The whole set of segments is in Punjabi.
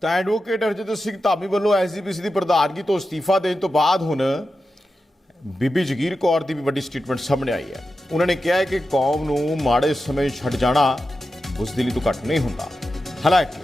ਤਾਂ ਐਡਵੋਕੇਟ ਹਰਜਿੰਦਰ ਸਿੰਘ ਧਾਮੀ ਵੱਲੋਂ ਐਸਜੀਪੀਸੀ ਦੀ ਪ੍ਰਧਾਨਗੀ ਤੋਂ ਅਸਤੀਫਾ ਦੇਣ ਤੋਂ ਬਾਅਦ ਹੁਣ ਬੀਬੀ ਜਗੀਰ ਕੌਰ ਦੀ ਵੀ ਵੱਡੀ ਸਟੇਟਮੈਂਟ ਸਾਹਮਣੇ ਆਈ ਹੈ। ਉਹਨਾਂ ਨੇ ਕਿਹਾ ਹੈ ਕਿ ਕੌਮ ਨੂੰ ਮਾੜੇ ਸਮੇਂ ਛੱਡ ਜਾਣਾ ਬੁਜ਼ਦਿਲੀ ਤੋਂ ਘੱਟ ਨਹੀਂ ਹੁੰਦਾ। ਹਾਲਾਂਕਿ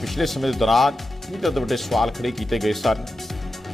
ਪਿਛਲੇ ਸਮੇਂ ਦੇ ਦੌਰਾਨ ਵੀ ਤਾਂ ਵੱਡੇ ਸਵਾਲ ਖੜੇ ਕੀਤੇ ਗਏ ਸਨ।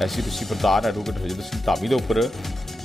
ਐਸਜੀਪੀਸੀ ਪ੍ਰਧਾਨ ਐਡਵੋਕੇਟ ਹਰਜਿੰਦਰ ਸਿੰਘ ਧਾਮੀ ਦੇ ਉੱਪਰ।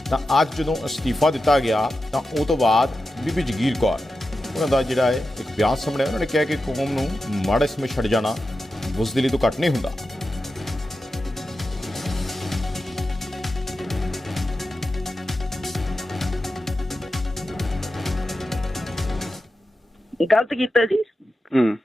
ਤਾਂ ਅੱਜ ਜਦੋਂ ਅਸਤੀਫਾ ਦਿੱਤਾ ਗਿਆ, ਤਾਂ ਉਹ ਤੋਂ ਬਾਅਦ ਬੀਬੀ ਜਗੀਰ ਕੌਰ, ਉਹਨਾਂ ਦਾ ਜਿਹੜਾ ਹੈ ਇੱਕ ਬਿਆਨ ਸਾਹਮਣੇ ਆਇਆ। ਉਹਨਾਂ ਨੇ ਕਿਹਾ ਕਿ ਕੌਮ ਨੂੰ ਮਾੜੇ ਸਮੇਂ ਛੱਡ ਜਾਣਾ ਬੁਜ਼ਦਿਲੀ ਤੋਂ ਘੱਟ ਨਹੀਂ ਹੁੰਦਾ। ਗਲਤ ਕੀਤਾ ਜੀ। ਹੂੰ।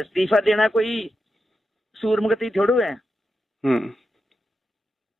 ਅਸਤੀਫਾ ਦੇਣਾ ਕੋਈ ਸੂਰਮਗਤੀ ਥੋੜੋ ਹੈ। ਹੂੰ।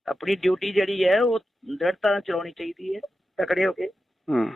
ਆਪਣੀ ਡਿਊਟੀ ਜਿਹੜੀ ਹੈ ਉਹ ਦ੍ਰਿੜਤਾ ਨਾਲ ਚਲਾਉਣੀ ਚਾਹੀਦੀ ਹੈ ਤਕੜੇ ਹੋ ਕੇ। ਹੂੰ।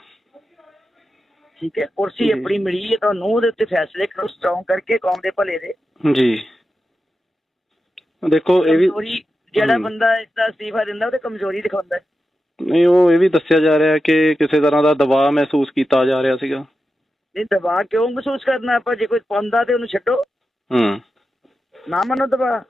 ਠੀਕ ਹੈ ਕੁਰਸੀ। ਆਪਣੀ ਮਿਲੀ ਹੈ ਤੁਹਾਨੂੰ ਉਹਦੇ ਉੱਤੇ ਫੈਸਲੇ ਕਰੋ ਸਟਰੋਂਗ ਕਰਕੇ ਕੌਮ ਦੇ ਭਲੇ ਦੇ। ਜੀ। ਦੇਖੋ ਇਹ ਵੀ ਜਿਹੜਾ। ਬੰਦਾ ਇਸ ਦਾ ਅਸਤੀਫਾ ਦਿੰਦਾ ਉਹਦੇ ਕਮਜ਼ੋਰੀ ਦਿਖਾਉਂਦਾ। ਨਹੀਂ ਉਹ ਇਹ ਵੀ ਦੱਸਿਆ ਜਾ ਰਿਹਾ ਕਿ ਕਿਸੇ ਤਰ੍ਹਾਂ ਦਾ ਦਬਾਅ ਮਹਿਸੂਸ ਕੀਤਾ ਜਾ ਰਿਹਾ ਸੀਗਾ। ਨਹੀਂ ਦਬਾਅ ਕਿਉਂ ਮਹਿਸੂਸ ਕਰਨਾ? ਆਪਾਂ ਜੇ ਕੋਈ ਪਾਉਂਦਾ ਤੇ ਉਹਨੂੰ ਛੱਡੋ। ਹੂੰ। ਨਾ ਮੰਨੋ ਦਬਾਅ।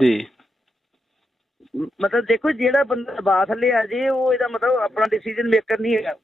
ਜੀ। ਮਤਲਬ ਦੇਖੋ ਜਿਹੜਾ ਬੰਦਾ ਦਬਾਅ ਥੱਲੇ ਆ ਜੇ ਉਹ ਇਹਦਾ ਮਤਲਬ ਆਪਣਾ ਡਿਸੀਜਨ ਮੇਕਰ ਨਹੀਂ ਹੈਗਾ।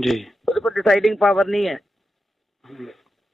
ਜੀ। ਉਹਦੇ ਕੋਲ ਡਿਸਾਈਡਿੰਗ ਪਾਵਰ ਨਹੀਂ ਹੈ।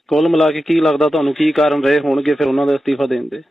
ਕੁੱਲ ਮਿਲਾ ਕੇ ਕੀ ਲੱਗਦਾ ਤੁਹਾਨੂੰ ਕੀ ਕਾਰਨ ਰਹੇ ਹੋਣਗੇ ਫਿਰ ਉਹਨਾਂ ਦਾ ਅਸਤੀਫਾ ਦੇਣ ਦੇ?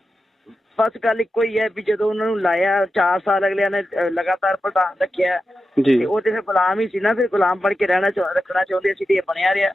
ਬਸ ਗੱਲ ਇੱਕੋ ਹੀ ਹੈ ਵੀ ਜਦੋਂ ਉਹਨਾਂ ਨੂੰ ਲਾਇਆ 4 ਸਾਲ ਅਗਲਿਆਂ ਨੇ ਅ, ਲਗਾਤਾਰ ਪ੍ਰਧਾਨ ਰੱਖਿਆ ਜੀ। ਤੇ ਉਹ ਤੇ ਫਿਰ ਗੁਲਾਮ ਹੀ ਸੀ ਨਾ ਫਿਰ ਗੁਲਾਮ ਬਣ ਕੇ ਰਹਿਣਾ ਚਾਹ ਰੱਖਣਾ ਚਾਹੁੰਦੇ ਸੀ ਤੇ ਇਹ ਬਣਿਆ ਰਿਹਾ।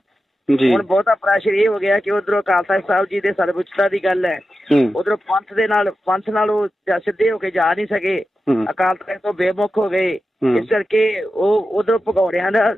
ਜੀ। ਹੁਣ ਬਹੁਤਾ ਪ੍ਰੈਸ਼ਰ ਇਹ ਹੋ ਗਿਆ ਕਿ ਉਧਰੋਂ ਸਾਹਿਬ ਜੀ ਦੇ ਸਰਵਉੱਚਤਾ ਦੀ ਗੱਲ ਹੈ। ਹੂੰ। ਉਧਰੋਂ ਪੰਥ ਦੇ ਨਾਲ ਪੰਥ ਨਾਲ ਉਹ ਜਾ- ਸਿੱਧੇ ਹੋ ਕੇ ਜਾ ਨਹੀਂ ਸਕੇ। ਹੂੰ। ਅਕਾਲ ਤਖਤ ਤੋਂ ਬੇਮੁਖ ਹੋ ਗਏ। ਹੂੰ। ਇਸ ਕਰਕੇ ਉਹ ਉਧਰੋਂ ਭਗੌੜਿਆਂ ਦਾ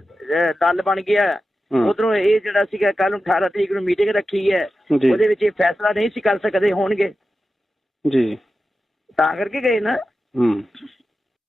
ਦਲ ਬਣ ਗਿਆ। ਉਧਰੋਂ ਇਹ ਜਿਹੜਾ ਸੀਗਾ ਕੱਲ ਨੂੰ 18 ਤਰੀਕ ਨੂੰ ਮੀਟਿੰਗ ਰੱਖੀ ਹੈ। ਉਹਦੇ ਵਿੱਚ ਇਹ ਫੈਸਲਾ ਨਹੀਂ ਸੀ ਕਰ ਸਕਦੇ ਹੋਣਗੇ। ਜੀ। ਤਾਂ ਕਰਕੇ ਗਏ ਨਾ। ਹੂੰ।